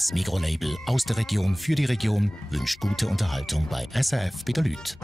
Das Mikrolabel aus der Region für die Region wünscht gute Unterhaltung bei SRF bei der Lüt.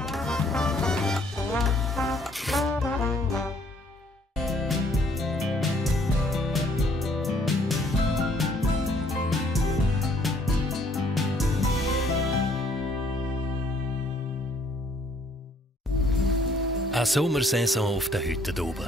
Eine Sommersaison auf der Hütte oben.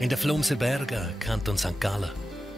In den Flumser Bergen, Kanton St. Gallen.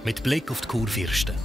Mit Blick auf die Kurfürsten.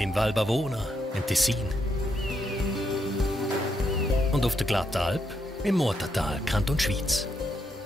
Im Val Bavona, im Tessin. Und auf der Glattalp, im Murtertal, Kanton Schweiz.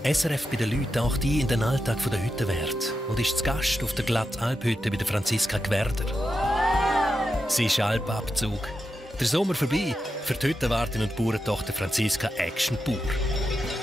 SRF bei den Leuten taucht die in den Alltag der Hütte wert und ist zu Gast auf der Glattalphütte bei der Franziska Gwerder. Sie ist Alpabzug. Der Sommer vorbei. Für die Hüttenwartin und Bauerntochter Franziska Action pur.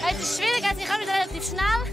Es ist schwierig, sie kommen relativ schnell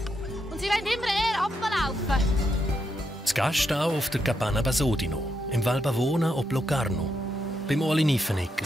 und sie wollen immer eher ablaufen. Zu Gast auch auf der Cabana Basodino, im Val Bavona ob Locarno, beim Oli Niefenegger.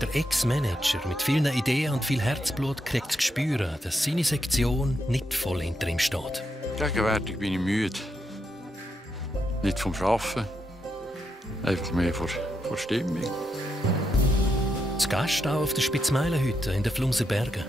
Der Ex-Manager mit vielen Ideen und viel Herzblut kriegt zu spüren, dass seine Sektion nicht voll hinter ihm steht. Gegenwärtig bin ich müde. Nicht vom Arbeiten, einfach mehr vor, vor Stimmung. Zu Gast auch auf der Spitzmeilenhütte in den Flumser Bergen.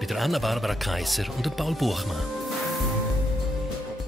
Bei der Anna-Barbara Kaiser und dem Paul Buchmann.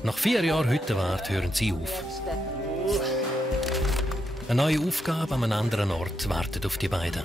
Nach vier Jahren Hüttenwart hören sie auf. Eine neue Aufgabe an einem anderen Ort wartet auf die beiden.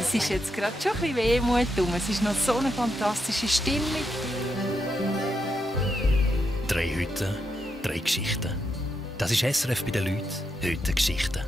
Es ist jetzt gerade schon ein bisschen Wehmut um. Es ist noch so eine fantastische Stimmung. Drei Hütten, drei Geschichten. Das ist SRF bei den Leuten. Hüttengeschichten.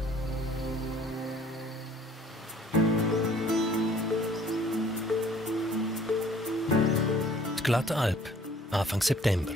Die glatte Alp, Anfang September.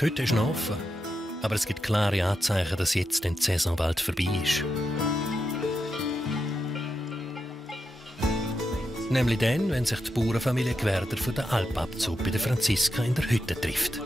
Die Hütte ist noch offen, aber es gibt klare Anzeichen, dass jetzt die Saison bald vorbei ist. Nämlich dann, wenn sich die Bauernfamilie Gwerder von der Alpabzug bei der Franziska in der Hütte trifft.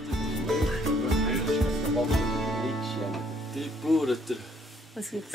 Die Bauerter. Was gibt's?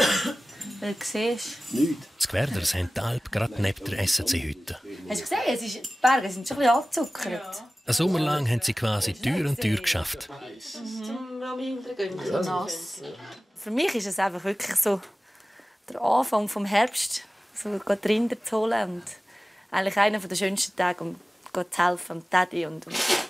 Weil du siehst. Die Gwerders haben die Alp gerade neben der SC-Hütte. Hast du gesehen? Es ist, die Berge sind schon ein bisschen angezuckert. Ein Sommer lang haben sie quasi Tür an Tür geschafft. So nass. Für mich ist es einfach wirklich so der Anfang vom Herbst, so die Rinder zu holen und eigentlich einer der schönsten Tage, um zu helfen, dem Teddy und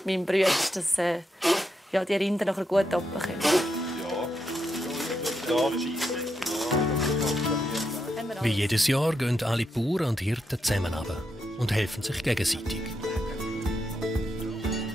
meinem Bruder, dass äh, ja, die Rinder nachher gut abbekommen. Wie jedes Jahr gehen alle Bauern und Hirten zusammen runter und helfen sich gegenseitig.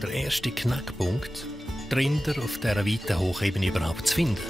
Der erste Knackpunkt, die Rinder auf dieser weiten Hochebene überhaupt zu finden.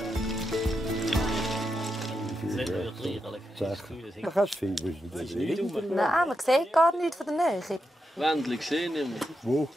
Da kannst du viel wissen. Nein, man sieht gar nichts von der Nähe. Wendel gesehen nicht mehr. Wo?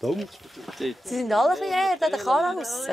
Da? Dort. Sie sind alle ein bisschen eher da, der Karren raus.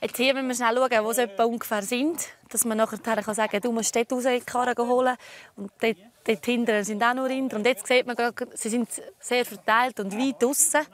Jetzt hier müssen wir schnell schauen, wo sie ungefähr sind, dass man nachher kann sagen du musst dort raus in die Karre holen und dort, dort hinten sind auch noch Rinder. Und jetzt sieht man, gerade, sie sind sehr verteilt und weit draussen.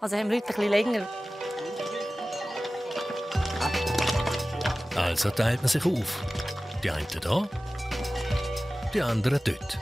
Also haben wir heute ein länger. Also teilt man sich auf. Die einen da, die anderen dort.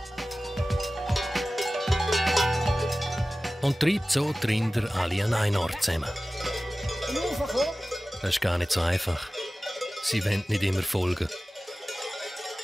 Und treibt so die Rinder alle an einen Ort zusammen. Das ist gar nicht so einfach. Sie wollen nicht immer folgen.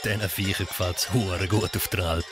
Diesen Viechern gefällt es gut auf der Alp.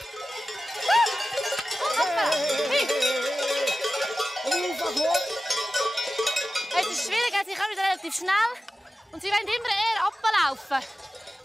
Es ist schwierig, sie kommen relativ schnell und sie wollen immer eher ablaufen.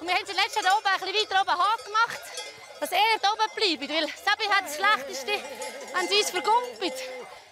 Und wir haben sie letztes Jahr oben ein weiter oben hoch gemacht, dass er da oben bleibt. Weil Sabi hat das Schlechteste, wenn sie uns vergumpelt.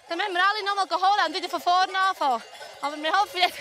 Dann müssen wir alle noch mal holen und wieder von vorne anfangen. Aber wir hoffen,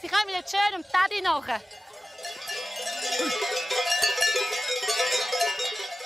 sie kommen jetzt schön um Teddy nachher.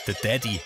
Der Daddy,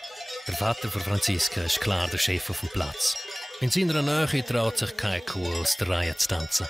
der Vater von Franziska, ist klar der Chef auf dem Platz. In seiner Nähe traut sich kein Kuh aus der Reihe zu tanzen.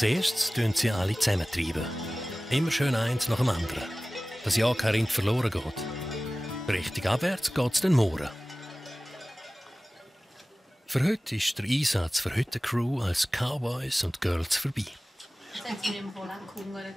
Als erstes tun sie alle zusammentreiben. Immer schön eins nach dem anderen. Dass ja kein Rind verloren geht. Richtig abwärts geht es den Mooren. Für heute ist der Einsatz für heute Crew als Cowboys und Girls vorbei. Jetzt hat sie im Holland gehungert.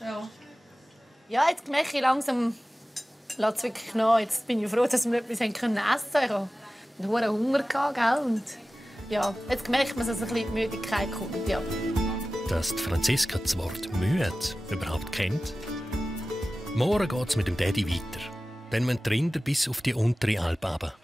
Ja. ja, jetzt merke ich langsam, lässt es wirklich nach. Jetzt bin ich froh, dass wir etwas essen können. Ich hatte einen Hunger, gell? Und ja, jetzt merkt man, dass ein bisschen die Müdigkeit kommt. Ja. Dass die Franziska das Wort «müde» überhaupt kennt? Morgen geht es mit dem Daddy weiter. Dann müssen die Rinder bis auf die untere Alp runter.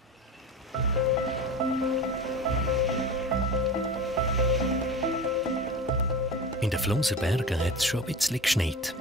In den Flumser Bergen hat es schon ein bisschen geschneit.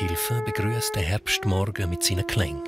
Hüttengehilfen, begrüßt den Herbstmorgen mit seinen Klängen.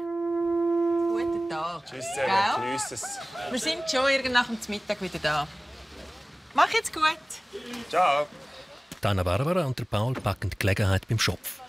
Guten Tag. Tschüss Gell? Wir sind schon irgend nach dem Mittag wieder da. Mach jetzt gut. Ciao. Die Anna Barbara und der Paul packen die Gelegenheit beim Schopf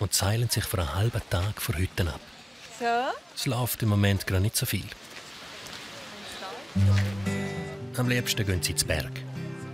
und zeilen sich für einen halben Tag vor Hütten ab. So. Es läuft im Moment gerade nicht so viel. Am liebsten gehen sie ins Berg.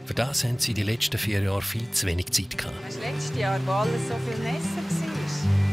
Für das haben sie die letzten vier Jahre viel zu wenig Zeit gehabt. Das letztes Jahr, wo alles so viel nässer war.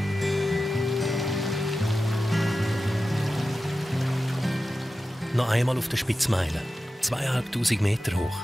Noch einmal auf der Spitzmeile, zweieinhalbtausend Meter hoch.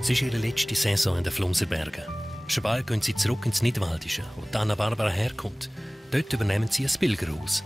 Es ist ihre letzte Saison in den Flumserbergen. Schon bald gehen sie zurück ins Nidwaldische, wo Anna Barbara herkommt. Dort übernehmen sie ein Pilgerhaus.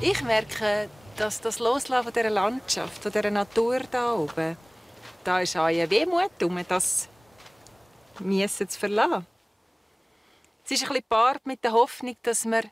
Ich merke, dass das Loslassen dieser Landschaft, dieser Natur da oben, da ist eine Wehmut um das zu verlassen. Es ist ein bisschen gepaart mit der Hoffnung, dass wir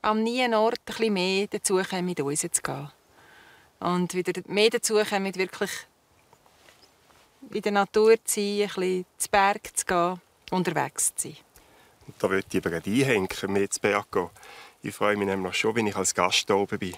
am nie Ort ein bisschen mehr dazu kommen, mit uns zu gehen. Und wieder mehr dazu kommen, wirklich in der Natur zu sein, ein bisschen zu Berg zu gehen, unterwegs zu sein. Und da würde ich eben gerade einhängen, mehr zu Berg gehen. Ich freue mich nämlich schon, wenn ich als Gast da oben bin.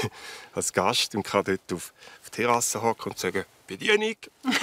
als Gast und kann dort auf, auf die Terrasse hocken und sagen, Bedienung,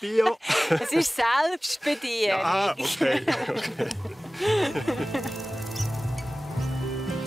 Bier. Es ist Selbstbedienung. Ah, okay. okay.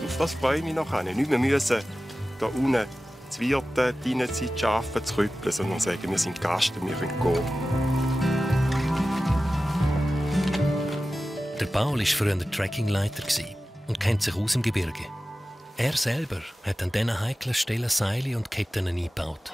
auf das freue ich mich noch. Nicht mehr müssen da unten zu wirten, die Innenzeit zu arbeiten, zu krüppeln, sondern sagen, wir sind Gast und wir können gehen. Der Paul war früher Trekkingleiter und kennt sich aus im Gebirge. Er selber hat an diesen heiklen Stellen Seile und Ketten eingebaut.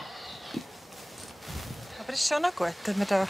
Aber es ist schon noch gut, dass wir da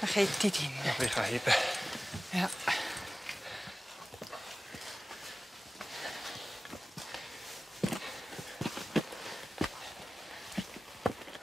eine Kette drin Aber ich kann heben. Ja.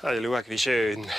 Hey, schau, wie schön.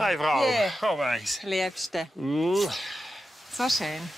Hi, Frau. Yeah. Oh, weiss. Liebste. Mm, So schön.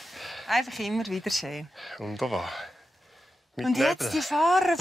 Einfach immer wieder schön. wunderbar. Mit Und jetzt die Nebel. Farbe.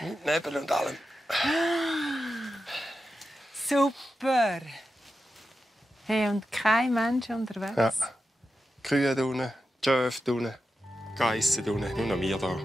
Mit Nebel und allem. Super. Hey, und kein Mensch unterwegs. Ja. Kühe da unten, da unten, Geissen da unten, nur noch wir da.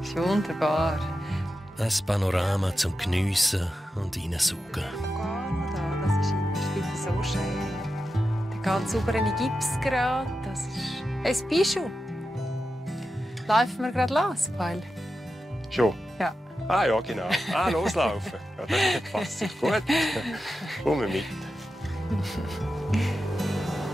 Ist wunderbar. Ein Panorama zum Geniessen und Reinsaugen. Das ist immer so schön. Der ganz saubere Gipsgrat, das ist ein Bischof. Laufen wir gerade los, Paul? Schon? Ah ja, genau. Ah, loslaufen. Ja, das passt sich gut. Komm mit.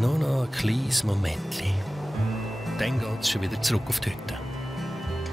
Nur noch ein kleines Momentchen. Dann geht es schon wieder zurück auf die Hütte.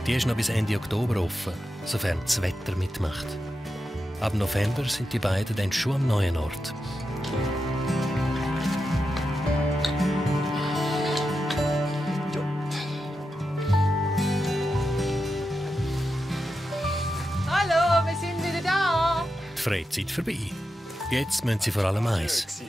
Die ist noch bis Ende Oktober offen, sofern das Wetter mitmacht. Ab November sind die beiden dann schon am neuen Ort. Freizeit vorbei. Jetzt müssen sie vor allem eins: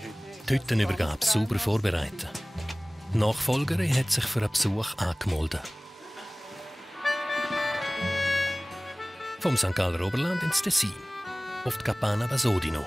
die Hüttenübergabe sauber vorbereiten. Die Nachfolgerin hat sich für einen Besuch angemeldet. Vom St. Galler Oberland ins Tessin, auf die Capana Basodino.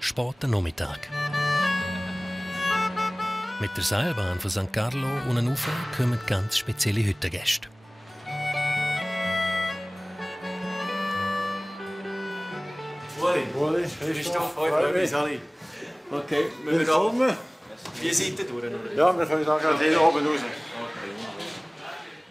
Später Nachmittag. Mit der Seilbahn von St. Carlo unten rauf kommen ganz spezielle Hüttengäste. Wohle, Christoph, mich, Sali. Okay, müssen wir Willkommen. die Seite durch, oder? Ja, wir können da gerade hier oben raus.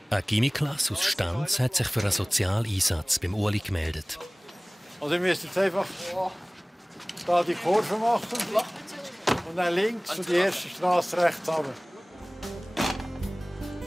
Eine Gimmiklasse aus Stanz hat sich für einen Sozialeinsatz beim Uli gemeldet. Also ihr müsst jetzt einfach da die Kurve machen und dann links und die erste Straße rechts runter.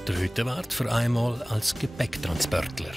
Der Hüttenwart für einmal als Gepäcktransportler.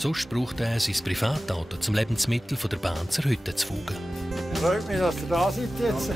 Sonst braucht er sein Privatauto zum Lebensmittel von der Bahn zur Hütte zu fugen. Freut mich, dass ihr da seid jetzt.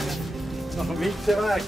Nach einem weiten Weg.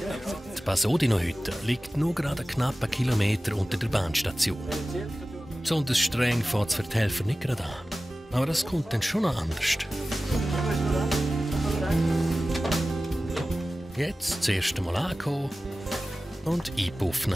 Die Basodino-Hütte liegt nur gerade knapp einen Kilometer unter der Bahnstation. Besonders streng fährt es für die Helfer nicht gerade an. Aber das kommt dann schon noch anders. Jetzt das erste Mal ankommen und einpuffen.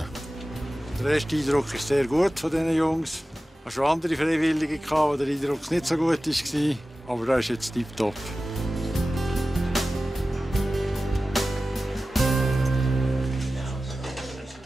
Der erste Eindruck ist sehr gut von diesen Jungs. Ich hatte schon andere Freiwillige, wo der Eindruck nicht so gut war. Aber da ist jetzt tiptop.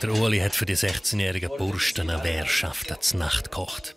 Der Uli hat für die 16-jährigen Burschen eine Wehrschaft zur Nacht gekocht.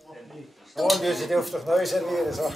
Morgen müssen Sie auf dich neu servieren, so,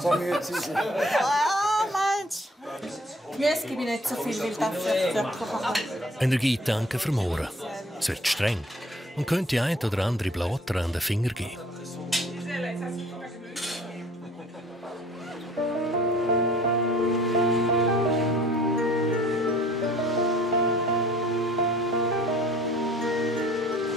so müde sind sie. Ah, du? Gemüse gebe ich nicht so viel, weil das wirklich wirklich Energietanken vermoren. Es wird streng und könnte ein oder andere Blatter an den Finger geben.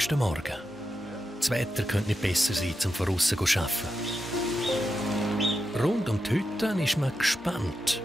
Nächsten Morgen. Das Wetter könnte nicht besser sein, um von außen zu arbeiten. Rund um die Hütte ist man gespannt,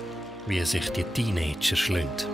wie sich die Teenager schlünd.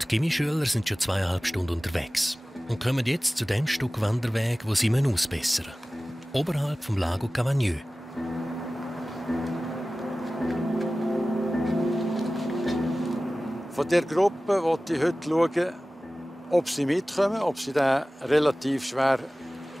Die Gimmischüler sind schon zweieinhalb Stunden unterwegs und kommen jetzt zu dem Stück Wanderweg, wo sie ausbessern müssen. Oberhalb vom Lago Cavagneux. Der Gruppe wollte ich heute schauen, ob sie mitkommen, ob sie diesen relativ schweren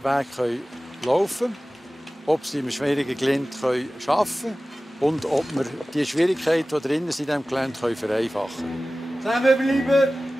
Weg können laufen können, ob sie im schwierigen Gelände können arbeiten können und ob wir die Schwierigkeiten, die drinnen sind in diesem Gelände, können vereinfachen können. Zusammenbleiben!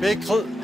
Pickel!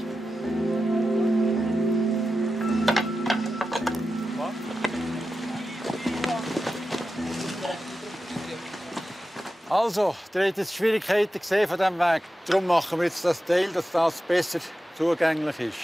Also, ihr habt jetzt Schwierigkeiten gesehen von diesem Weg. Darum machen wir jetzt das Teil, dass das besser zugänglich ist.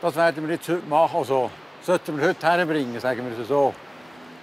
Das werden wir jetzt heute machen. Also, sollten wir heute herbringen, sagen wir es so.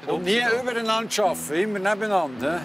Und nie übereinander arbeiten, immer nebeneinander.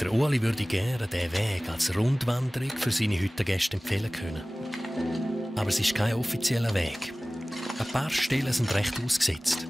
Der Ueli würde gerne diesen Weg als Rundwanderung für seine Hüttengäste empfehlen können. Aber es ist kein offizieller Weg. Ein paar Stellen sind recht ausgesetzt.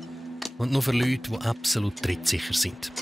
Und nur für Leute, die absolut trittsicher sind.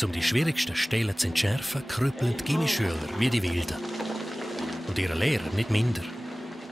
Um die schwierigsten Stellen zu entschärfen, krüppeln die Gimmischüler wie die Wilden. Und ihre Lehrer nicht minder.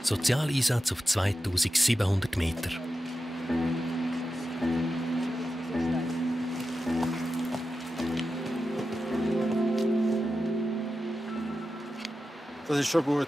Sozialeinsatz auf 2700 Meter. Das ist schon gut.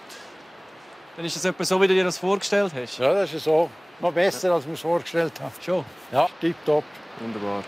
Dann ist das etwa so, wie du dir das vorgestellt hast? Ja, das ist so. Noch besser, als wir es vorgestellt haben. Schon? Ja, tipptopp. Wunderbar.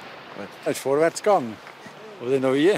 Es ist vorwärts gegangen. Oder noch wie?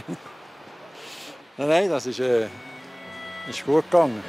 Nein, nein, das ist, äh, ist gut gegangen.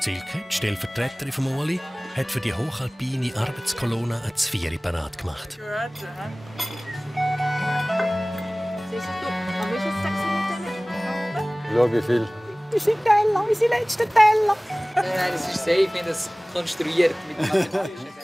Silke, die Stellvertreterin von Oli, hat für die hochalpine Arbeitskolonne ein Zvieri parat gemacht. Schau, wie viel. Unsere Teller, unsere letzten Teller. Nein, nein, das ist safe, wir haben das konstruiert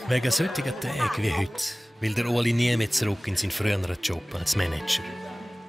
Wegen solcher Tage wie heute will der Oli nie mehr zurück in seinen früheren Job als Manager.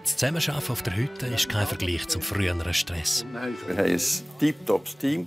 Das Zusammenarbeiten auf der Hütte ist kein Vergleich zum früheren Stress. Wir hatten ein tiptops Team.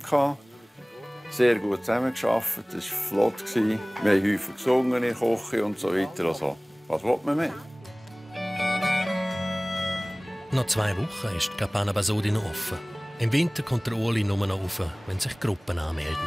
Sehr gut zusammengearbeitet, es war flott. Wir haben häufig gesungen in der Küche und so weiter. Also, was will man mehr? Noch zwei Wochen ist die Cabana Basodi noch offen. Im Winter kommt der Oli nur noch rauf, wenn sich Gruppen anmelden.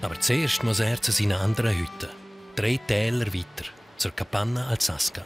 Aber zuerst muss er zu seinen anderen Hütten. Drei Täler weiter, zur Capanna Alsasca.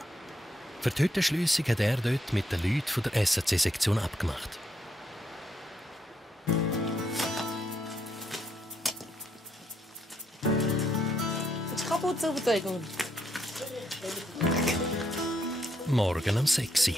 Für die Hüttenschliessung hat er dort mit den Leuten von der SAC-Sektion abgemacht. Willst du Kapuze auftragen? Morgen am 6 Uhr.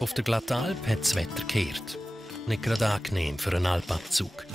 Auf der Glattalp hat das Wetter gekehrt. Nicht gerade angenehm für einen Alpabzug.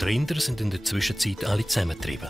Die Rinder sind in der Zwischenzeit alle zusammengetrieben.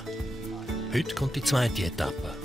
Heute kommt die zweite Etappe.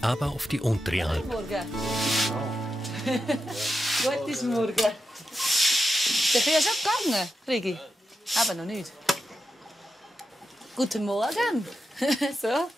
Aber auf die untere Alp. Morgen. Gutes Morgen. Der ist ja schon gegangen, Rigi. Aber noch nicht. Guten Morgen. so.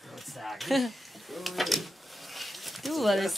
Du, alles.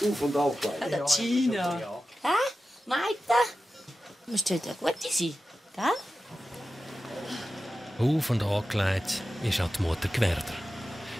Auf und. Ah, der Gina. Hä? Meite? Müsste heute eine gute sein, gell? Auf und angelegt ist auch die Mutter Gewerder.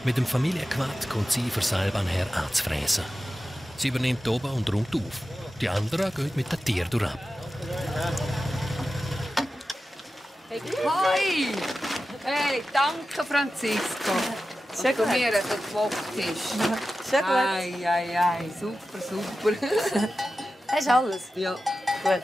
Mit dem Familienquad kommt sie für Seilbahn her anzufräsen. Sie übernimmt oben und räumt auf. Die anderen gehen mit den Tieren durch. Hoi! Hey, danke Francisco. Sehr Dass du gut. mir gewockt hast. Sehr gut. Ei, ei, ei, super, super. Hast du alles? Ja. Gut.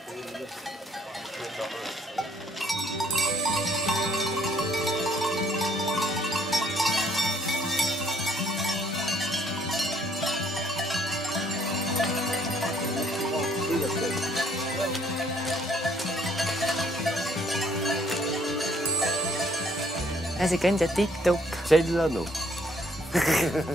Sie gehen ja tipptopp. Zählen noch.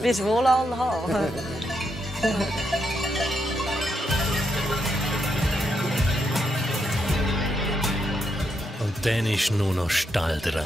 Wirst du wohl alle haben. Und dann ist nur noch Stalldrang.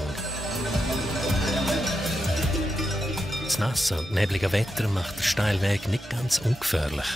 Das nasse und neblige Wetter macht den Steilweg nicht ganz ungefährlich.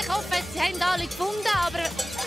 Ich hoffe, Sie haben alle gefunden, aber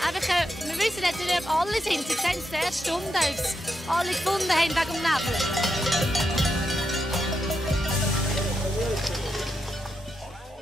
einfach, äh, wir wissen nicht, ob alle sind. Sie sehen es der ersten Stunde, ob sie alle gefunden haben wegen dem Nebel.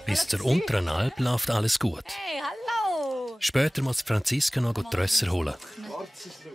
Bis zur unteren Alp läuft alles gut. Hey, hallo! Später muss Franziska noch die Rösser holen.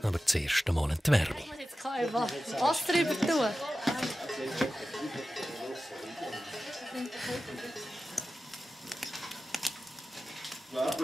Aber zuerst einmal in die Wärme. Ich muss jetzt kein Wa- Wasser drüber tun. Hast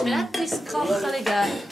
du mir nicht dieses Kachel gegeben?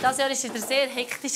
Das Jahr war wieder sehr hektisch.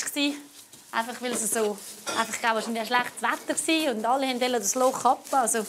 Einfach weil es so, einfach wahrscheinlich ein schlechtes Wetter war und alle wollten das Loch ab. Also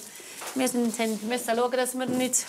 wir müssen, haben- müssen schauen, dass wir nicht,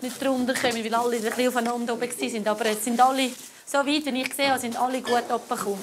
nicht drunter kommen, weil alle ein bisschen aufeinander oben waren. Aber jetzt sind alle, so weit wie ich gesehen habe, sind alle gut abgekommen.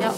Ja.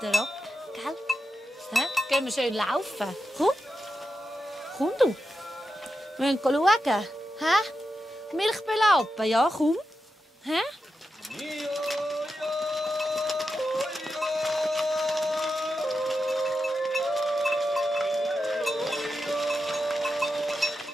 Jetzt gehen wir da ab. Gell? Hä? Gehen wir schön laufen. Komm. Komm du. Wir müssen schauen. Hä? Milch belappen. Ja, komm. Hä?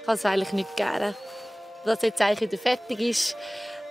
Ich es eigentlich nicht gerne. Dass jetzt eigentlich wieder fertig ist.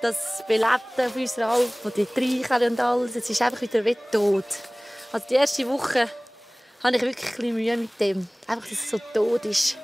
Das Beleben auf unserer Alp, die Treichen und alles, es ist einfach wieder wie tot. Also die erste Woche hatte ich wirklich ein Mühe mit dem. Einfach, dass es so tot ist.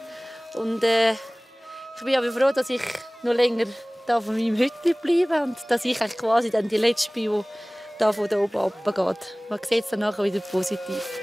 Und äh, ich bin aber froh, dass ich noch länger da von meinem Hütchen bleibe und dass ich quasi dann die letzte bin, die da von oben runtergeht. Man sieht es dann nachher wieder positiv.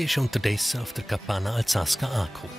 Uli ist unterdessen auf der Capanna Alzasca angekommen,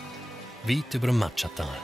weit über dem Machatal.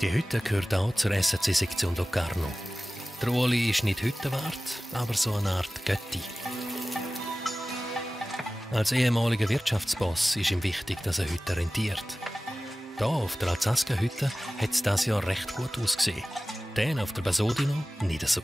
Die Hütte gehört auch zur SAC-Sektion Locarno. Der Uli ist nicht Hüttenwart, aber so eine Art Götti. Als ehemaliger Wirtschaftsboss ist ihm wichtig, dass eine Hütte rentiert. Da auf der Alzaska-Hütte hat es dieses Jahr recht gut ausgesehen. Den auf der Basodino nicht so.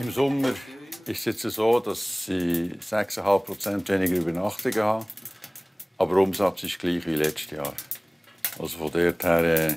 Im Sommer ist es jetzt so, dass sie 6,5% weniger Übernachtungen haben. Aber der Umsatz ist gleich wie letztes Jahr. Also von dort her äh,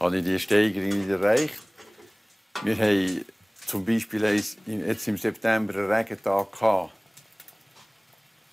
habe ich die Steigerung nicht erreicht. Wir haben zum Beispiel jetzt im September einen Regentag. Gehabt.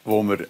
wo wir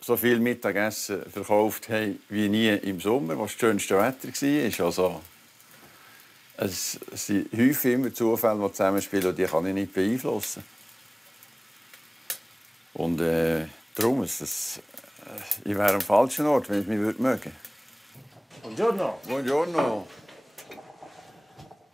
so viel Mittagessen verkauft haben wie nie im Sommer, was das schönste Wetter war. Also, es sind häufig immer Zufälle, die zusammenspielen und die kann ich nicht beeinflussen. Und äh, darum ist es, äh, ich wäre am falschen Ort, wenn ich mich mögen würde. Buongiorno. Buongiorno.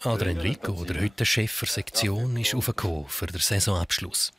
Adrian Enrico, der heute Chef der Sektion, ist aufgekommen für den Saisonabschluss.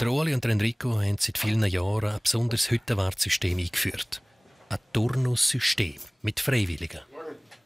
Der Oli und der Enrico haben seit vielen Jahren ein besonderes Hüttenwartsystem eingeführt. Ein Turnussystem mit Freiwilligen.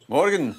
Morgen.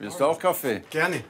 Willst du auch Kaffee? Gerne.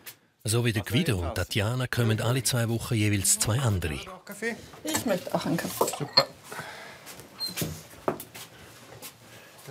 So wie der Guido und Tatjana kommen alle zwei Wochen jeweils zwei andere. Kaffee? Ich möchte auch einen Kaffee. Super.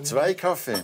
Zwei Kaffee.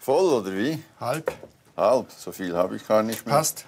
Voll oder wie? Halb. Halb. So viel habe ich gar nicht mehr. Passt.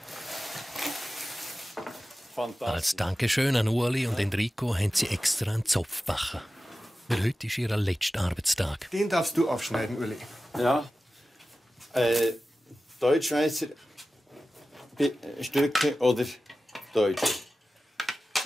Als Dankeschön an Ueli und Enrico haben sie extra einen Zopf gebacken. Weil heute ist ihr letzter Arbeitstag. Den darfst du aufschneiden, Uli. Ja. Äh, Deutschschweizer Stücke oder Deutsche?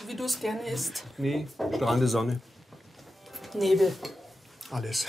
Wie du es gerne isst. Nee, strahlende Sonne. Nebel. Alles.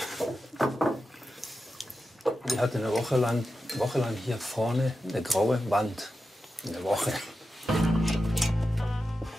Die hatte eine Woche lang, Woche lang hier vorne eine graue Wand. Eine Woche.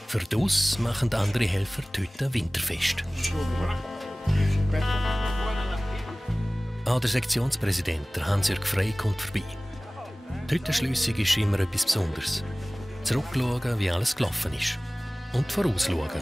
Für das machen andere Helfer die Hütte winterfest. Auch der Sektionspräsident, der Hans-Jörg Frey, kommt vorbei. Die Hüttenschliessung ist immer etwas Besonderes. Zurückschauen, wie alles gelaufen ist. Und vorausschauen.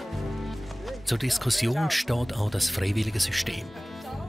Zur Diskussion steht auch das freiwillige System.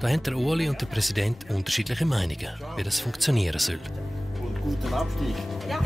Da haben der Uli und der Präsident unterschiedliche Meinungen, wie das funktionieren soll. Und guten Abstieg. Ja,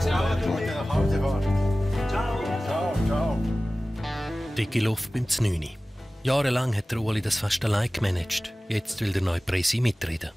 Ciao. Gute nach Hause fahren. Ciao. Ciao, ciao. Dicke Luft beim Znüni. Jahrelang hat der Uli das fast allein gemanagt. Jetzt will der neue Presi mitreden.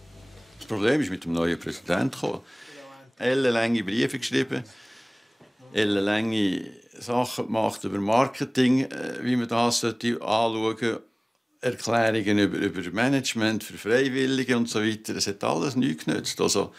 Das Problem ist mit dem neuen Präsidenten gekommen. Ellenlange Briefe geschrieben, ellenlange Sachen gemacht über Marketing, äh, wie man das anschauen sollte. Erklärungen über, über Management für Freiwillige und so weiter. Das hat alles nichts genützt. Also,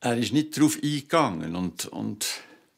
er ist nicht darauf eingegangen und, und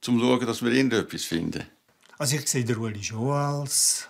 zum schauen, dass wir irgendetwas finden. Also ich sehe den Uli schon als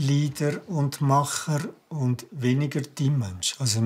Leader und Macher und weniger Teammensch. Also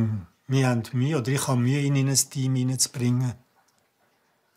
wir haben Mühe, oder ich habe Mühe, ihn in ein Team hineinzubringen.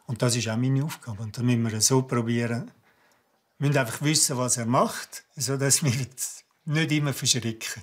Und das ist auch meine Aufgabe. Und da müssen wir so probieren. Wir müssen einfach wissen, was er macht, sodass wir jetzt nicht immer verschrecken.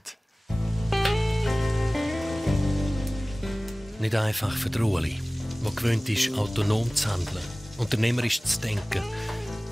Nicht einfach für den Uli, der gewöhnt ist, autonom zu handeln, unternehmerisch zu denken,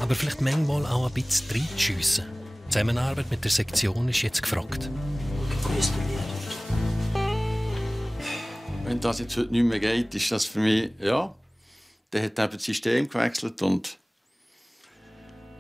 aber vielleicht manchmal auch ein bisschen reinzuschiessen. Die Zusammenarbeit mit der Sektion ist jetzt gefragt. Wenn das jetzt heute nicht mehr geht, ist das für mich, ja, der hat eben das System gewechselt und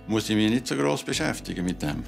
muss ich mich nicht so groß beschäftigen mit dem.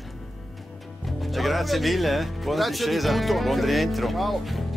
Grazie mille, buona Grazie discesa, buon rientro.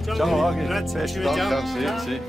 Ciao. Grazie. Besten Dank.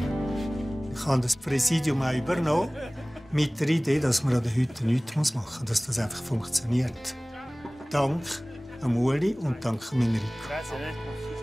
Ich habe das Präsidium auch übernommen, mit der Idee, dass man an Hütte nichts machen muss, dass das einfach funktioniert. Dank am Uli und dank am Enrico.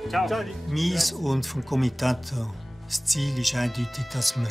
Ciao. Meins und vom Komitato, das Ziel ist eindeutig, dass wir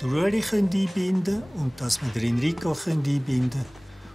den Uli einbinden können und dass wir den Enrico einbinden können.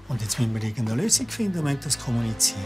Und jetzt müssen wir irgendeine Lösung finden, wenn das kommuniziert.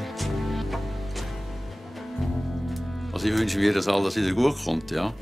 Also ich wünsche mir, dass alles wieder gut kommt, ja.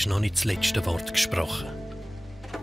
Ist noch nicht das letzte Wort gesprochen.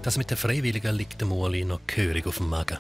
Das mit den Freiwilligen liegt dem Uli noch gehörig auf dem Magen.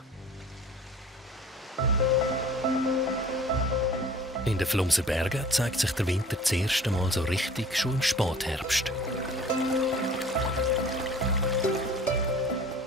In den Flumser Bergen zeigt sich der Winter das erste Mal so richtig schon im Spätherbst.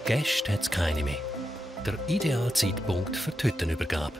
Gäste hat es keine mehr. Der ideale Zeitpunkt für die Hüttenübergabe.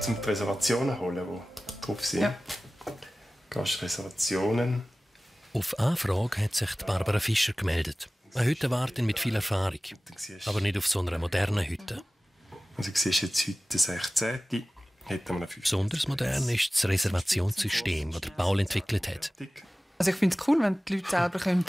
Zum die Reservationen holen, die drauf sind. Ja. Gastreservationen. Auf Anfrage hat sich Barbara Fischer gemeldet. Eine Hüttenwartin mit viel Erfahrung. Aber nicht auf so einer modernen Hütte. Also ich sehe jetzt heute den 16. Hätten wir noch fünf. Besonders modern ist das Reservationssystem, das der Paul entwickelt hat. Also ich finde es cool, wenn die Leute selber können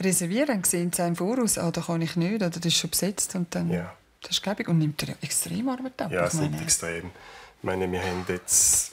reservieren können. Sehen sie im Voraus, ah, da kann ich nicht, oder das ist schon besetzt. Und dann, Ja. Das ist gäbig und nimmt ja extrem Arbeit ab. Ja, es nimmt extrem. Ich meine, wir haben jetzt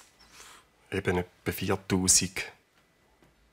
eben etwa 4000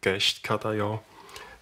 Gäste gehabt dieses Jahr.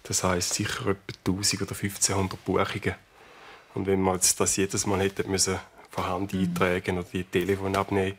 Das heisst sicher etwa 1000 oder 1500 Buchungen. Und wenn man jetzt das jedes Mal hätte müssen von Hand eintragen oder die Telefon abnehmen,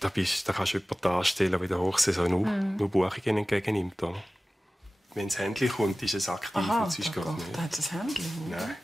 da, bist, da kannst du jemanden anstellen, der in der Hochsaison nur, Mhm. nur Buchungen entgegennimmt. Oder? Wenn das Handy kommt, ist es aktiv Aha, und sonst da, geht es nicht. da hat das Handy. Nein.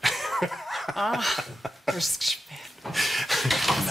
Ah, du hast es gesperrt.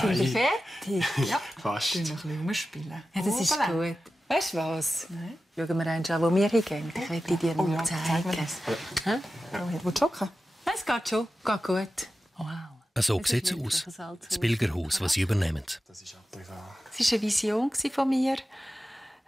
Sind wir fertig? Ja. Fast. Noch ein bisschen rumspielen. Ja, das ist gut. Weißt du was? Schauen wir eins an, wo wir hingehen. Ich will dir noch Oh ja, zeigen. zeig mir Hä? Willst du hocken? Es geht schon. Geht gut. So sieht es aus. Das Pilgerhaus, das sie übernehmen. Es war eine Vision von mir,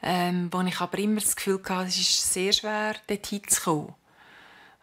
ähm, wo ich aber immer das Gefühl hatte, es ist sehr schwer, dort hinzukommen.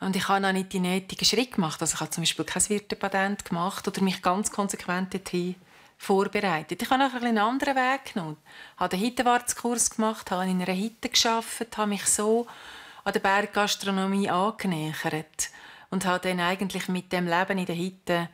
Und ich habe noch nicht die nötigen Schritte gemacht. Also ich habe zum Beispiel kein Wirtepatent gemacht oder mich ganz konsequent dorthin vorbereitet. Ich habe nachher einen anderen Weg genommen. Ich habe den Hittenwartskurs gemacht, habe in einer Hitte gearbeitet, habe mich so an der Berggastronomie angenähert und habe dann eigentlich mit dem Leben in der Hitte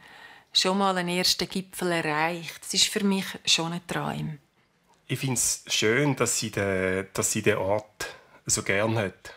schon mal einen ersten Gipfel erreicht. Das ist für mich schon ein Traum. Ich finde es schön, dass sie, den, dass sie den Ort so gern hat.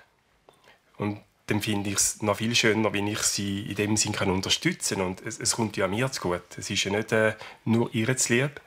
Und dann finde ich es noch viel schöner, wenn ich sie in dem Sinn kann unterstützen kann. Und es, es kommt ja mir zu gut. Es ist ja nicht äh, nur ihr zu lieb,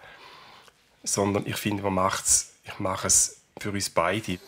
sondern ich finde, man macht's, ich mache es für uns beide.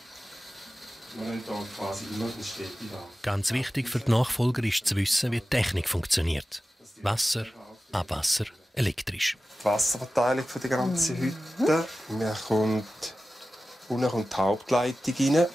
Wir haben hier quasi immer eine Stätte da. Ganz wichtig für die Nachfolger ist zu wissen, wie die Technik funktioniert. Wasser, Abwasser, elektrisch. die Wasserverteilung für die ganze Hütte. Wir kommt, unten kommt die Hauptleitung rein.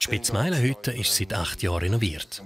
Die Spitzmeilenhütte ist seit acht Jahren renoviert.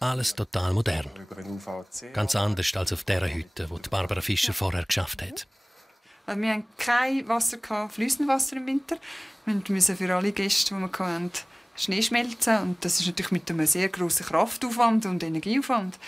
Alles total modern. Ganz anders als auf der Hütte, die Barbara Fischer vorher geschafft hat. Also wir hatten kein Wasser, gehabt, fließendes Wasser im Winter. Wir mussten für alle Gäste, die wir hatten, Schnee schmelzen. Und das ist natürlich mit einem sehr grossen Kraftaufwand und Energieaufwand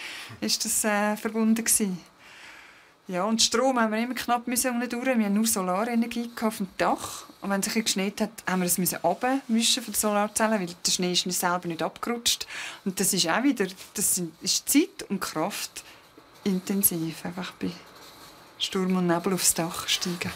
ist das, äh, verbunden gewesen. Ja, und Strom haben wir immer knapp müssen unten durch. Wir hatten nur Solarenergie auf dem Dach. Und wenn es bisschen geschneit hat, haben wir es müssen von den Solarzellen, weil der Schnee ist nicht selber nicht abgerutscht. Und das ist auch wieder, das ist Zeit und Kraft intensiv, einfach bei Sturm und Nebel aufs Dach steigen.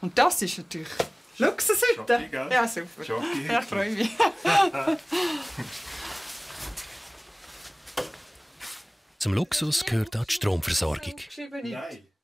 Und das ist natürlich Luxus heute. Schocki? Ja, super. Schocki. Ja, ich freue mich. Zum Luxus gehört auch die Stromversorgung.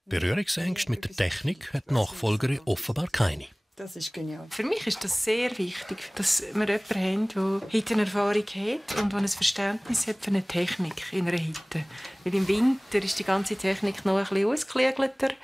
Berührungsängste mit der Technik hat die Nachfolgerin offenbar keine. Das ist genial. Für mich ist das sehr wichtig, dass wir jemanden haben, der Hittenerfahrung hat und der ein Verständnis hat für eine Technik in einer Hitte. Weil im Winter ist die ganze Technik noch ein bisschen ausgeklügelter.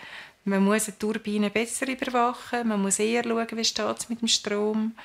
Man muss eine Turbine besser überwachen, man muss eher schauen, wie steht es mit dem Strom.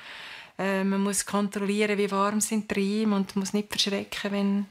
Äh, man muss kontrollieren, wie warm sind die Riemen und muss nicht verschrecken, wenn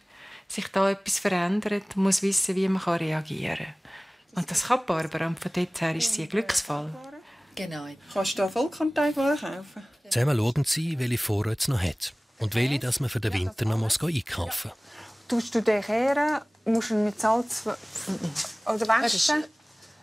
sich da etwas verändert. Man muss wissen, wie man reagieren kann. Und das kann Barbara. Und von dort her ist sie ein Glücksfall. Genau. Kannst du da Vollkontaktwolle kaufen? Zusammen schauen sie, welche Vorräte es noch hat und welche, dass man für den Winter noch muss einkaufen muss. Tust du den kehren, musst du ihn mit Salz oder waschen?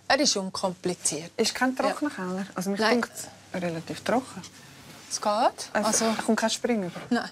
Er ist unkompliziert. Ist kein trockener Keller? Also mich Nein. relativ trocken. Es geht. Also, Also, kommt kein Spring über? nein,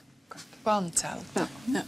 ganz selten. Ja.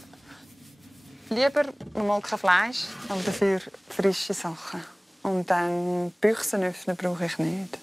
Lieber mal kein Fleisch, aber dafür frische Sachen. Und dann Büchsen öffnen brauche ich nicht.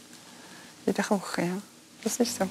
In der Küche, ja. Das ist so.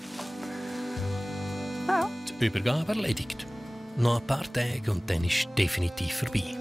Die Übergabe erledigt. Noch ein paar Tage und dann ist definitiv vorbei.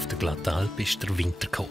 Auf der Glattalp ist der Winter gekommen.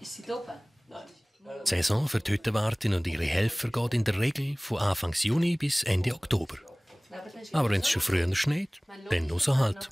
Ist sie oben? Die Saison für die Hüttenwartin und ihre Helfer geht in der Regel von Anfang Juni bis Ende Oktober. Aber wenn es schon früher schneit, dann nur so halt.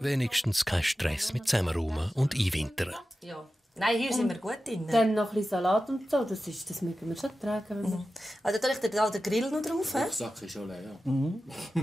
Wenigstens kein Stress mit Zusammenräumen und Einwintern. Ja. Nein, hier sind Und wir gut drin. Dann noch ein bisschen Salat und so. Das, ist, das mögen wir schon tragen. Wenn wir Also da ich da den Grill noch drauf. hä? Sack ist schon leer. Ja.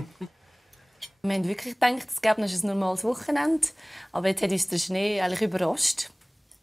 Wir haben wirklich gedacht, es gäbe noch ein normales Wochenende. Aber jetzt hat uns der Schnee eigentlich überrascht.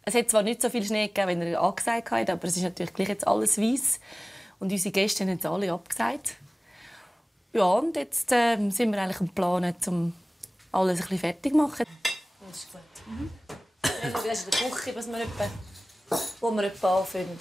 Es hat zwar nicht so viel Schnee gegeben, wie er angesagt hat, aber es ist natürlich gleich jetzt alles weiß. Und unsere Gäste haben jetzt alle abgesagt. Ja, und jetzt äh, sind wir eigentlich am Planen, um alles ein bisschen fertig zu machen. Das ist gut. Mhm. Das ist die Küche, was wir etwa, wo wir etwa anfangen.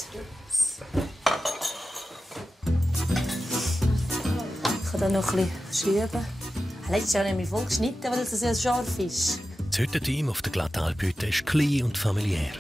Ich kann da noch ein bisschen schieben. Letztes Jahr haben wir voll geschnitten, weil es so scharf ist. Das Hüttenteam auf der Glattalphütte ist klein und familiär.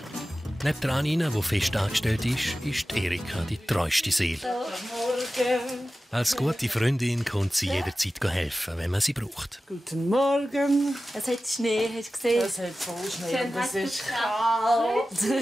Neben der Anina, die fest angestellt ist, ist Erika die treueste Seele. Morgen. Als gute Freundin kann sie jederzeit helfen, wenn man sie braucht. Guten Morgen. Es hat Schnee, hast du gesehen? Es hat voll Schnee und es ist kalt.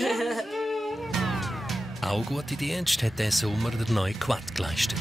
Auch gute Dienst hat der Sommer der neue Quad geleistet.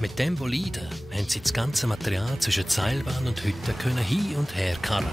Mit dem Boliden haben sie das ganze Material zwischen Seilbahn und Hütte können hin und her karren.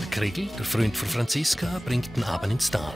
Der Kriegel, der Freund von Franziska, bringt ihn ab ins Tal,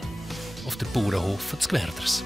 auf den Bauernhof des Gwerders.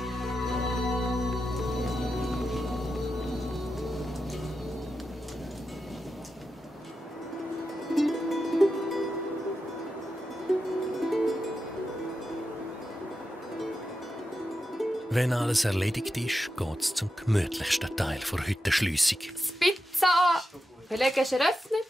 Wenn alles erledigt ist, geht es zum gemütlichsten Teil der Hüttenschliessung. Pizza! Beleg ist eröffnet.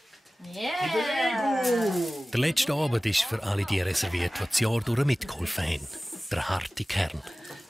Yeah! Der letzte Abend ist für alle die reserviert, die das Jahr durch mitgeholfen haben. Der harte Kern.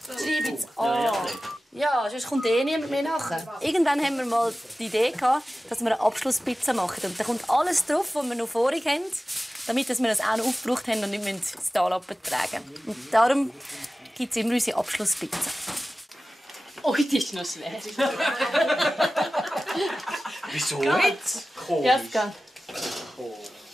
Schreib jetzt an. Ja, sonst kommt eh niemand mehr nachher. Irgendwann haben wir mal die Idee gehabt, dass wir eine Abschlusspizza machen. Und da kommt alles drauf, was wir noch vorig haben, damit wir das auch noch aufgebraucht haben und nicht ins Tal abtragen Und darum gibt es immer unsere Abschlusspizza. Oh, die ist noch schwer. Wieso jetzt? Ja, es geht.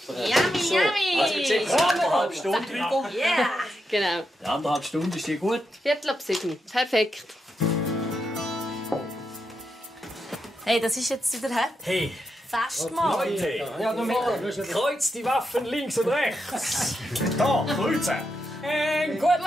Yummy, So, yummy! also jetzt sechs, anderthalb Stunden drüber. Yeah! Genau. Ja, anderthalb Stunden ist die gut. Viertel ab sieben. Perfekt. Hey, das ist jetzt wieder her. Hey. Festmahl. Leute, ja, du Kreuz die Waffen links und rechts. Da, kreuzen. Ein guter.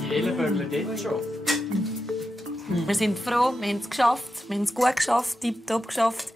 Die Ellenbögel dort schon. Wir sind froh, wir haben es geschafft. Wir haben es gut geschafft, tiptop geschafft.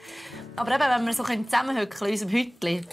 Aber eben, wenn wir so zusammenhöckeln in unserem Hütchen,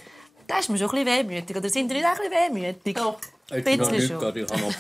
da ist man schon ein bisschen wehmütig. Oder sind wir nicht auch ein bisschen wehmütig? Doch. Ein bisschen schon. Ich habe noch.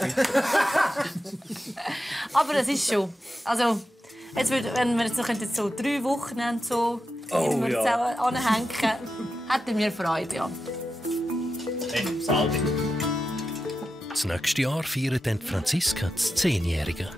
Aber das ist schon. Also, jetzt würde, wenn wir jetzt so drei Wochen haben, so, Oh, wenn wir jetzt ja. auch anhängen, hätten wir Freude, ja. Hey, Salvi. Das nächste Jahr feiert dann die Franziska das Zehnjährige.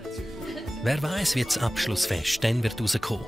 Wer weiß, wie das Abschlussfest dann wird rauskommen.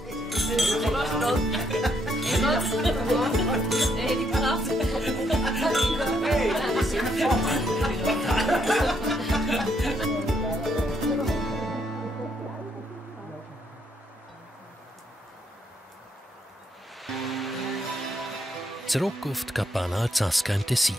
Zurück auf die Campana Alzasca im Tessin.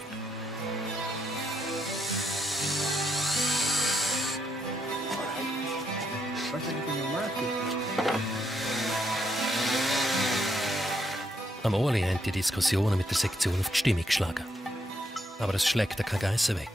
Am Oli haben die Diskussionen mit der Sektion auf die Stimmung geschlagen. Aber es schlägt ja keine Geissen weg.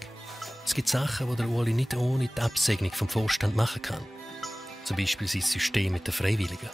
Es gibt Sachen, die der Uli nicht ohne die Absegnung vom Vorstand machen kann. Zum Beispiel sein System mit den Freiwilligen.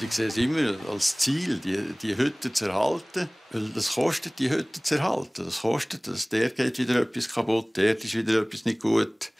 Ich sehe es immer als Ziel, die, die Hütte zu erhalten. Weil das kostet, die Hütte zu erhalten. Das kostet, dass der geht wieder etwas kaputt, der ist wieder etwas nicht gut.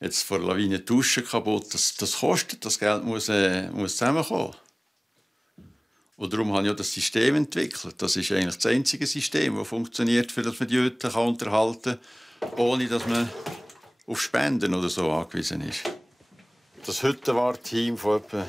Jetzt vor Lawine die Dusche kaputt. Das, das kostet, das Geld muss, äh, muss zusammenkommen. Und darum habe ich auch das System entwickelt. Das ist eigentlich das einzige System, das funktioniert, für das man die Hütte kann unterhalten kann, ohne dass man auf Spenden oder so angewiesen ist. Das Hüttenwart-Team von etwa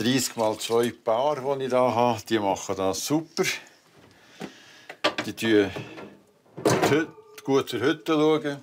30 mal zwei Paar, die ich hier habe, die machen das super. Die schauen gut zur Hütte, schauen,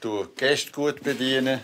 die Gäste gut bedienen.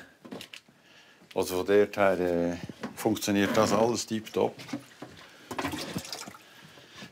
Also von dort her äh, funktioniert das alles tiptop.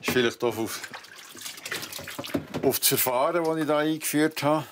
Ist vielleicht auch auf, auf das Verfahren, das ich hier eingeführt habe.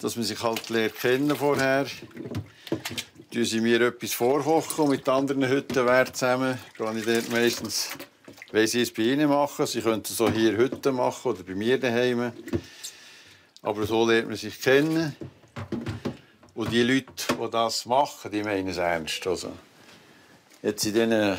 Dass man sich halt lernt kennen vorher tun sie mir etwas vorkochen und mit anderen Hüttenwärten zusammen gehe ich dort meistens, wenn sie es bei ihnen machen, sie könnten so hier Hütten machen oder bei mir daheim. Aber so lernt man sich kennen. Und die Leute, die das machen, die meinen es ernst. Also, jetzt in diesen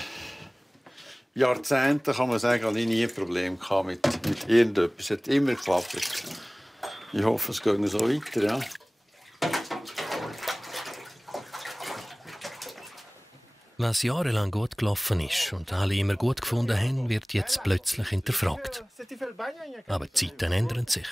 Jahrzehnten kann man sagen, habe ich nie ein Problem mit, mit irgendetwas. Es hat immer geklappt. Ich hoffe, es geht so weiter. Ja. Was jahrelang gut gelaufen ist und alle immer gut gefunden haben, wird jetzt plötzlich hinterfragt. Aber die Zeiten ändern sich.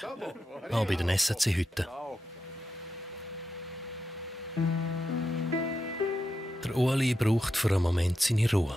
Auch bei den SAC-Hütten. Der Ueli braucht für einen Moment seine Ruhe.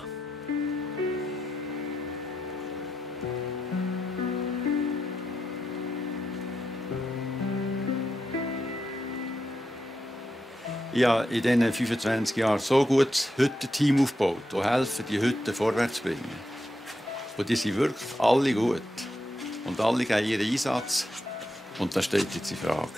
Ich habe in diesen 25 Jahren so gut Hüttenteam aufgebaut, die helfen, die Hütten vorwärts zu bringen. Und die sind wirklich alle gut. Und alle geben ihren Einsatz. Und das steht jetzt in Frage.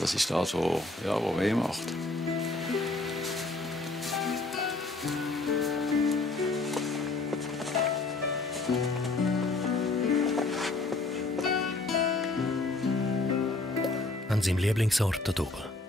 Das ist das, was, ja, was weh macht. An seinem Lieblingsort dort oben.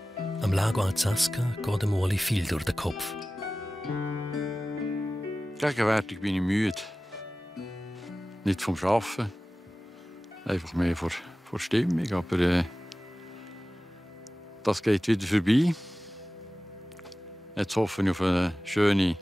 Am Lago Alzasca geht dem Ueli viel durch den Kopf. Gegenwärtig bin ich müde. Nicht vom Arbeiten, einfach mehr vor, vor Stimmung. Aber äh, das geht wieder vorbei. Jetzt hoffe ich auf eine schöne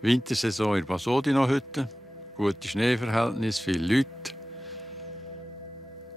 Wintersaison in Basodino heute. Gute Schneeverhältnisse, viele Leute.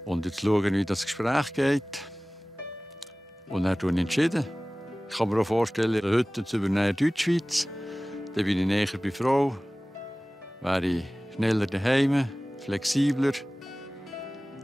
Und jetzt schauen, wie das Gespräch geht. Und dann habe ich entschieden. Ich kann mir auch vorstellen, Hütte zu übernehmen Deutschschweiz. Dann bin ich näher bei Frau, wäre ich schneller daheim, flexibler.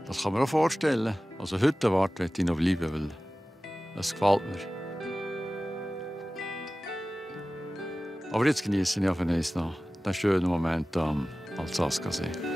Das kann man auch vorstellen. Also heute möchte ich noch bleiben, weil das gefällt mir. Aber jetzt genieße ich auf noch den schönen Moment am Alsaskasee.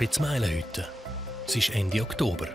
Spitzmeilenhütte. Es ist Ende Oktober.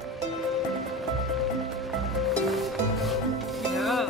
Ja.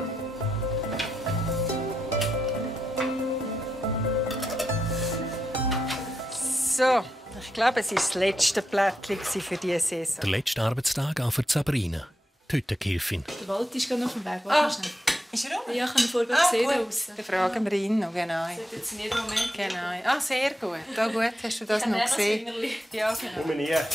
So, ich glaube, es war das letzte Blättchen für diese Saison. Der letzte Arbeitstag auch für Sabrina, die Hüttengehilfin. Der Wald ist gerade noch auf dem Weg. Warte. Ist er rum? Ja, ich habe ihn vorher Ah, gesehen. draussen. Dann fragen wir ihn noch, genau. Das jetzt in jedem Moment. Genau. Ah, sehr gut. Da gut, hast du das Ich noch das gesehen? Fingerli. Ja, genau. Komm her.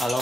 Hallo.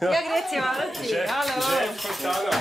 Ja, grüezi Walti. Hallo.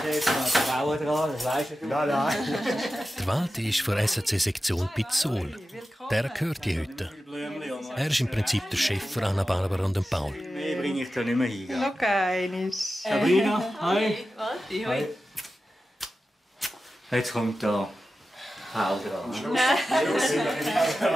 Jetzt mal die dran, das weisst du. Nein, nein. Der Walti ist für SAC-Sektion Pizzol. Der gehört die Hütte. Er ist im Prinzip der Chef für Anna Barbara und den Paul. Ich da nicht mehr hin. gell? Noch keines. Sabrina, hi. Walti, Hi. Jetzt kommt der Paul dran.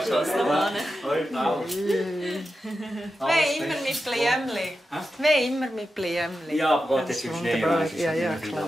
Schloss noch an. Hoi, Paul. Wer immer mit Blümchen. Wer immer mit Blümchen. Ja, aber Das jetzt ist im Schnee. Ja, ja, klar.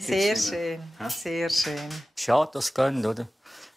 Sehr schön. Sehr schön. Schade, dass es geht, oder?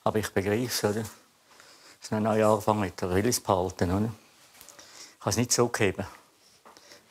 Aber ich begreife es, oder? Es ist ein neuer Anfang mit der will ich es behalten, oder? Ich habe es nicht so gegeben.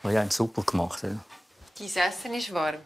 Habe es super gemacht, oder? Dein Essen ist warm.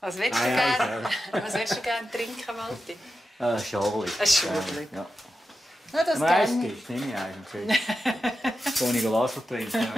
Was willst du Nein, nein, gerne? Was willst du gerne trinken, Walti? Äh, Schorli. Ein Schorli. Ja. Ja, das gibt's, nehme ich eigentlich. Ohne Wasser trinken.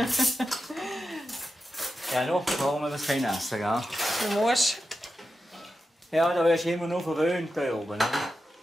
Ja, noch bevor wir was können essen, gell? Du musst. Ja, da wirst du immer nur verwöhnt da oben, oder?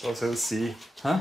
Das soll es sein. Hä?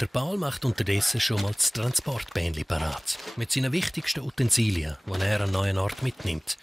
Der Paul macht unterdessen schon mal das Transportbähnli parat. Mit seinen wichtigsten Utensilien, die er an neuen Ort mitnimmt.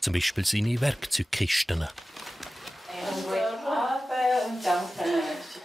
Zum Beispiel seine Werkzeugkisten.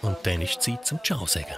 Und dann ist die Zeit zum Ciao sagen.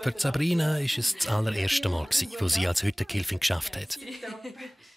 Für Sabrina war es das allererste Mal, wo sie als Hüttengehilfin geschafft hat.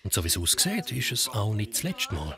Und so wie es aussieht, ist es auch nicht das letzte Mal.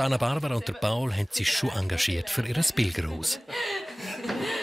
Anna Barbara und der Paul haben sich schon engagiert für ihr Pilgerhaus.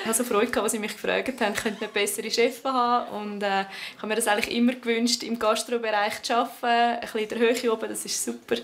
Ich hatte so Freude, gehabt, als sie mich gefragt haben, könnte eine bessere Chefin haben. Und äh, ich habe mir das eigentlich immer gewünscht, im Gastrobereich zu arbeiten. Ein bisschen in der Höhe oben, das ist super.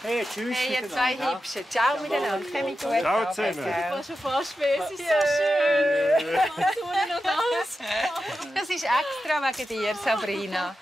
Hey, tschüss. Hey, ihr zwei Hübschen. Ciao miteinander. Kommt gut. Ciao zusammen. Ich war schon fast spät. Es ist so schön. Sonne und alles. Das ist extra wegen dir, Sabrina.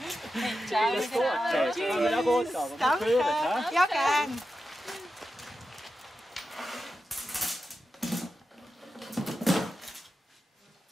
Ciao gut. miteinander. Man auch gut Danke. hören? Ja, gern.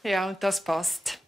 Ja, und das passt.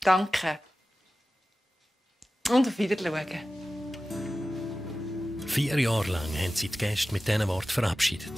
Danke. Und auf Wiedersehen. Vier Jahre lang haben sie die Gäste mit diesen Worten verabschiedet.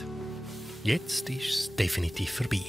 Jetzt ist es definitiv vorbei.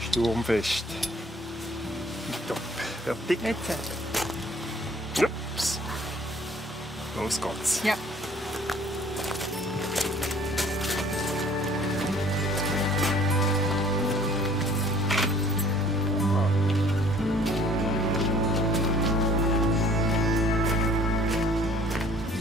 Sturmfest. Top. Fertig? Jetzt. Ups. Los geht's. Ja.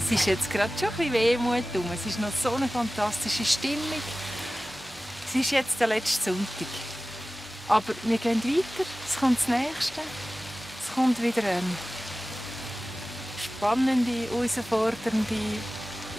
Es ist jetzt gerade schon ein bisschen Wehmut um. Es ist noch so eine fantastische Stimmung. Es ist jetzt der letzte Sonntag. Aber wir gehen weiter. Es kommt das Nächste. Es kommt wieder eine spannende, herausfordernde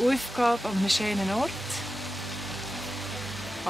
Aufgabe an einem schönen Ort.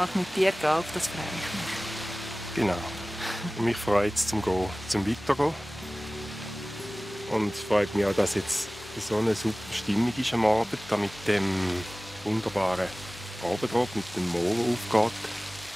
Ich mit dir auf das freue ich mich. Genau. Und mich freut es, zum, zum Weitergehen. Und es freut mich auch, dass jetzt so eine super Stimmung ist am Abend, mit dem wunderbaren Abendrot, mit dem Morgen aufgeht.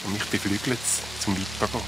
Und mich beflügelt zum Weitergehen.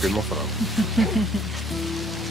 Gehen wir, Frau.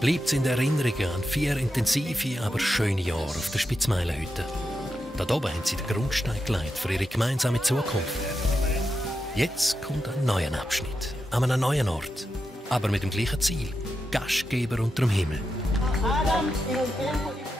Bleibt in der Erinnerung an vier intensive, aber schöne Jahre auf der Spitzmeilenhütte? Da oben haben sie den Grundstein gelegt für ihre gemeinsame Zukunft. Jetzt kommt ein neuer Abschnitt, an einem neuen Ort, aber mit dem gleichen Ziel: Gastgeber unter dem Himmel.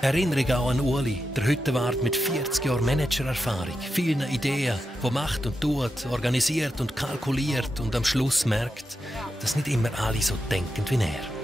Erinnerung auch an Uli, der Hüttenwart mit 40 Jahren Managererfahrung, vielen Ideen, wo macht und tut, organisiert und kalkuliert und am Schluss merkt, dass nicht immer alle so denken wie er.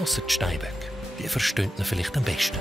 Ausser die Steinböcke, die verstehen ihn vielleicht am besten.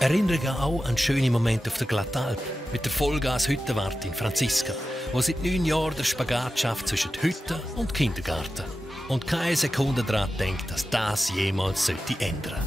Erinnerung auch an schöne Momente auf der Glattalp mit der Vollgas-Hüttenwartin Franziska, wo seit neun Jahren der Spagat schafft zwischen Hütte und Kindergarten und keine Sekunde daran denkt, dass das jemals sollte ändern.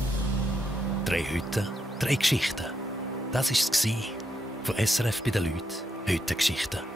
Drei Hütten, drei Geschichten. Das war es von SRF bei den Leuten. Hüttengeschichten.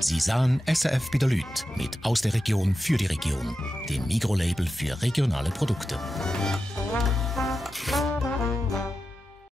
Sie sahen SRF bei der Lüt mit Aus der Region für die Region, dem Mikrolabel für regionale Produkte.